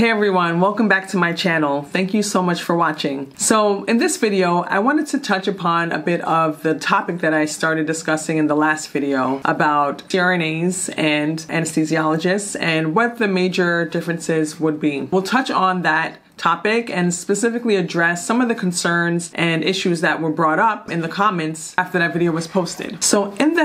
Hey everyone, welcome back to my channel. Thank you so much for watching. So in this video, I wanted to touch upon a bit of the topic that I started discussing in the last video about CRNAs and anesthesiologists and what the major differences would be. We'll touch on that topic and specifically address some of the concerns and issues that were brought up in the comments after that video was posted. So in the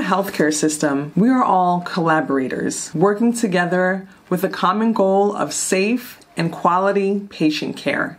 healthcare system, we are all collaborators working together with a common goal of safe and quality patient care.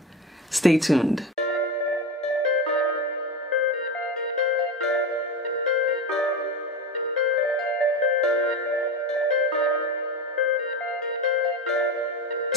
Stay tuned.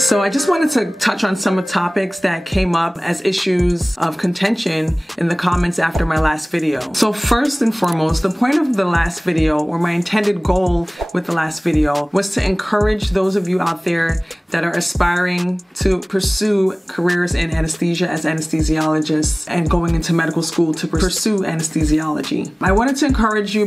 So I just wanted to touch on some of topics that came up as issues of contention in the comments after my last video. So first and foremost, the point of the last video or my intended goal with the last video was to encourage those of you out there that are aspiring to pursue careers in anesthesia as anesthesiologists and going into medical school to pursue anesthesiology. I wanted to encourage you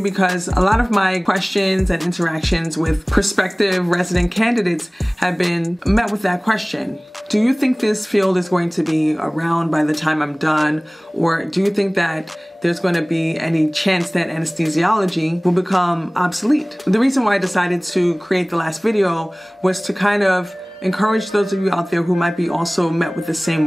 because a lot of my questions and interactions with prospective resident candidates have been met with that question. Do you think this field is going to be around by the time I'm done? Or do you think that there's going to be any chance that anesthesiology will become obsolete? The reason why I decided to create the last video was to kind of encourage those of you out there who might be also met with the same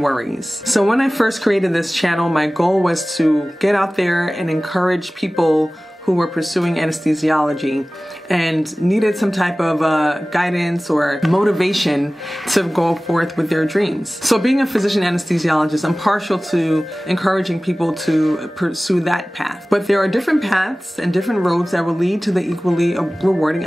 worries. So when I first created this channel, my goal was to get out there and encourage people who were pursuing anesthesiology and needed some type of uh, guidance or motivation to go forth with their dreams. So, being a physician anesthesiologist, I'm partial to encouraging people to pursue that path. But there are different paths and different roads that will lead to the equally rewarding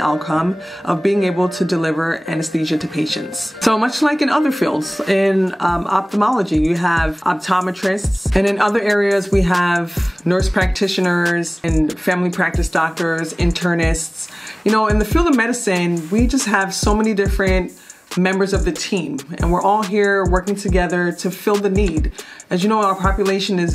outcome of being able to deliver anesthesia to patients. So, much like in other fields, in um, ophthalmology, you have optometrists, and in other areas, we have nurse practitioners and family practice doctors, internists. You know, in the field of medicine, we just have so many different members of the team and we're all here working together to fill the need. As you know, our population is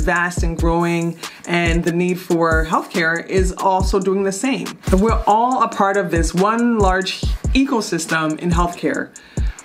vast and growing and the need for healthcare is also doing the same. And we're all a part of this one large ecosystem in healthcare.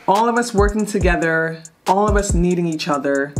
All of us working together, all of us needing each other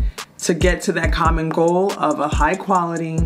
to get to that common goal of a high quality,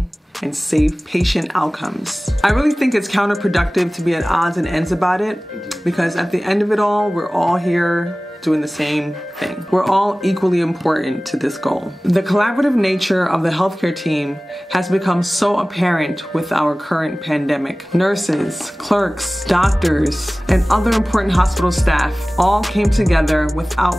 and safe patient outcomes. I really think it's counterproductive to be at odds and ends about it because at the end of it all, we're all here doing the same thing. We're all equally important to this goal. The collaborative nature of the healthcare team has become so apparent with our current pandemic. Nurses, clerks, doctors, and other important hospital staff all came together without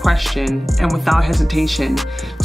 question and without hesitation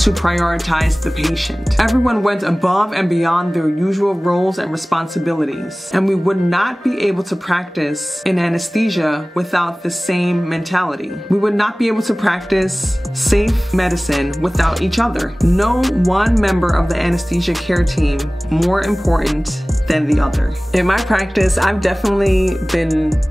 to prioritize the patient. Everyone went above and beyond their usual roles and responsibilities, and we would not be able to practice in anesthesia without the same mentality. We would not be able to practice safe medicine without each other. No one member of the anesthesia care team more important than the other. In my practice, I've definitely been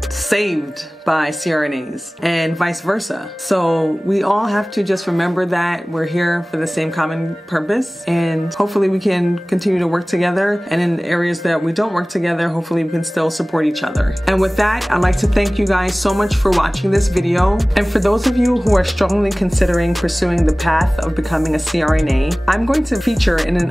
saved by CRNAs and vice versa. So we all have to just remember that we're here for the same common purpose and hopefully we can continue to work together and in areas that we don't work together, hopefully we can still support each other. And with that, I'd like to thank you guys so much for watching this video. And for those of you who are strongly considering pursuing the path of becoming a CRNA, I'm going to feature in an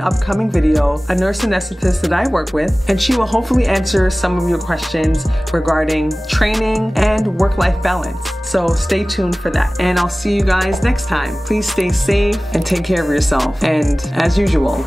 upcoming video a nurse anesthetist that I work with, and she will hopefully answer some of your questions regarding training and and work-life balance. So stay tuned for that. And I'll see you guys next time. Please stay safe and take care of yourself. And as usual,